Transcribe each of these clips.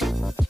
Thank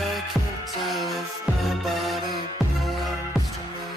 I can't tell if my body belongs to me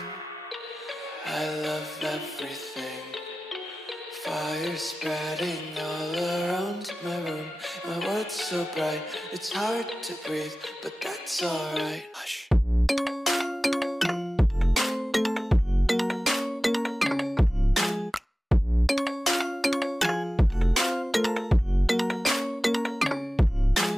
I love everything Fire spreading all around my room. My world's so bright, it's hard to breathe, but that's alright.